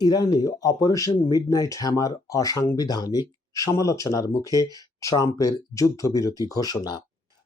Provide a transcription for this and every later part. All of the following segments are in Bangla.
ইরানে অপারেশন মিডনাইট হ্যামার অসাংবিধানিক সমালোচনার মুখে ট্রাম্পের যুদ্ধবিরতি ঘোষণা।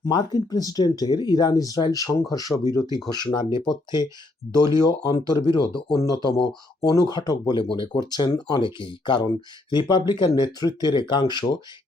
মার্কিন প্রেসিডেন্টের ইরান ইসরায়েল সংঘর্ষ বিরতি ঘোষণার নেপথ্যে দলীয় অন্তর্বিরোধ অন্যতম অনুঘটক বলে মনে করছেন অনেকেই, কারণ রিপাবলিকান নেতৃত্বের একাংশ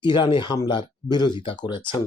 ইরানে হামলার বিরোধিতা করেছেন।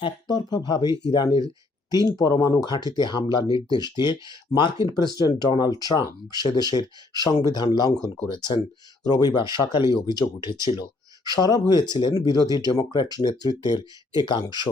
একতরফাভাবে ইরানের তিন পরমাণু ঘাঁটিতে হামলার নির্দেশ দিয়ে মার্কিন প্রেসিডেন্ট ডোনাল্ড ট্রাম্প সে দেশের সংবিধান লঙ্ঘন করেছেন। রবিবার সকালেই অভিযোগ উঠেছিল। সরব হয়েছিলেন বিরোধী ডেমোক্র্যাট নেতৃত্বের একাংশ।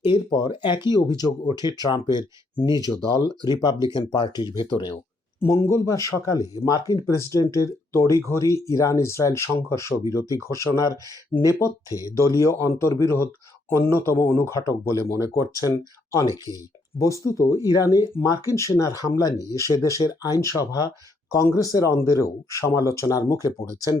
এরপর একই অভিযোগ ওঠে ট্রাম্পের নিজ দল, রিপাবলিকান পার্টির ভেতরেও। মঙ্গলবার সকালে মার্কিন প্রেসিডেন্টের তড়িঘড়ি ইরান ইসরায়েল সংঘর্ষ বিরতি ঘোষণার নেপথ্যে দলীয় অন্তর্বিরোধ অন্যতম অনুঘটক বলে মনে করছেন অনেকেই। বস্তুত, ইরানে মার্কিন সেনার হামলা নিয়ে সে দেশের আইনসভা কংগ্রেসের অন্দরেও সমালোচনার মুখে পড়েছেন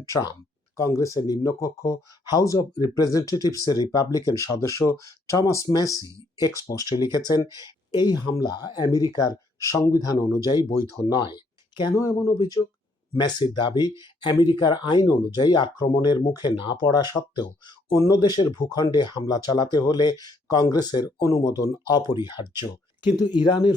ট্রাম্প। কংগ্রেসের নিম্নকক্ষ হাউস অব রিপ্রেজেন্টেটিভসের রিপাবলিকান সদস্য টমাস মেসি এক্স পোস্টে লিখেছেন, এই হামলা আমেরিকার সংবিধান অনুযায়ী বৈধ নয়। কেন এমন অভিযোগ? মেসির দাবি, আমেরিকার আইন অনুযায়ী আক্রমণের মুখে না পড়া সত্ত্বেও অন্য দেশের ভূখণ্ডে হামলা চালাতে হলে কংগ্রেসের অনুমোদন অপরিহার্য। কিন্তু ইরানের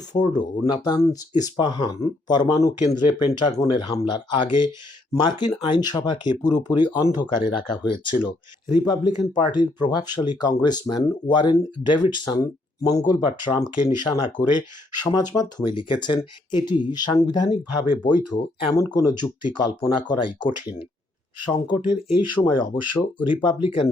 ফোর্ডো নাতানজ ইস্পাহান পরমাণু কেন্দ্রে পেন্টাগনের হামলার আগে মার্কিন আইনসভাকে পুরোপুরি অন্ধকারে রাখা হয়েছিল। রিপাবলিকান পার্টির প্রভাবশালী কংগ্রেসম্যান ওয়ারেন ডেভিডসন মঙ্গলবার ট্রাম্পকে নিশানা করে সমাজ মাধ্যমে লিখেছেন, এটি সাংবিধানিকভাবে বৈধ, এমন কোনো যুক্তি কল্পনা করাই কঠিন। সংকটের এই সময় অবশ্য রিপাবলিকান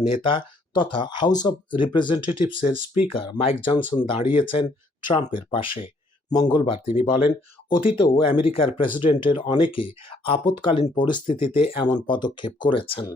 নেতা তথা হাউস অব রিপ্রেজেন্টেটিভসের স্পিকার মাইক জনসন দাঁড়িয়েছেন ট্রাম্পের পাশে। মঙ্গলবার তিনি বলেন, অতীতেও আমেরিকার প্রেসিডেন্টের অনেকে আপৎকালীন পরিস্থিতিতে এমন পদক্ষেপ করেছেন।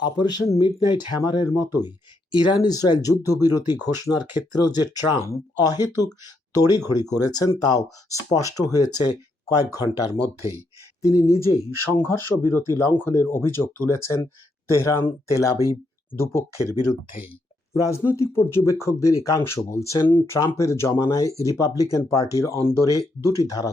অপারেশন মিডনাইট হ্যামারের মতোই ইরান ইসরায়েল যুদ্ধবিরতি ঘোষণার ক্ষেত্রেও যে ট্রাম্প অহেতুক তড়িঘড়ি করেছেন তাও স্পষ্ট হয়েছে কয়েক ঘণ্টার মধ্যেই। তিনি নিজেই সংঘর্ষ বিরতি লঙ্ঘনের অভিযোগ তুলেছেন তেহরান তেলাবিব দুপক্ষের বিরুদ্ধেই। রাজনৈতিক পর্যবেক্ষকদের একাংশ বলছেন, ট্রাম্পের জমানায় রিপাবলিকান পার্টির অন্দরে দুটি ধারা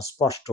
স্পষ্ট।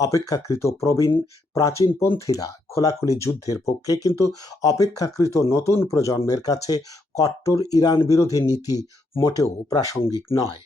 অপেক্ষাকৃত প্রবীণ প্রাচীনপন্থীরা খোলাখুলি যুদ্ধের পক্ষে, কিন্তু অপেক্ষাকৃত নতুন প্রজন্মের কাছে কট্টর ইরান বিরোধী নীতি মোটেও প্রাসঙ্গিক নয়।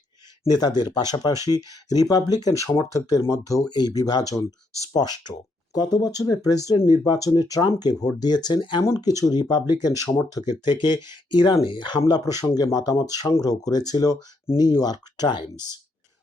নেতাদের পাশাপাশি রিপাবলিকান সমর্থকদের মধ্যেও এই বিভাজন স্পষ্ট। গত বছরের প্রেসিডেন্ট নির্বাচনে ট্রাম্পকে ভোট দিয়েছেন এমন কিছু রিপাবলিকান সমর্থকের থেকে ইরানে হামলা প্রসঙ্গে মতামত সংগ্রহ করেছিল নিউ ইয়র্ক টাইমস।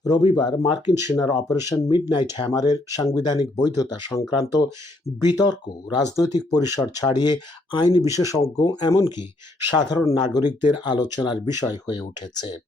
রবিবার মার্কিন সেনার অপারেশন মিডনাইট হ্যামারের সাংবিধানিক বৈধতা সংক্রান্ত বিতর্ক রাজনৈতিক পরিসর ছাড়িয়ে আইন বিশেষজ্ঞ, এমনকি সাধারণ নাগরিকদের আলোচনার বিষয় হয়ে উঠেছে।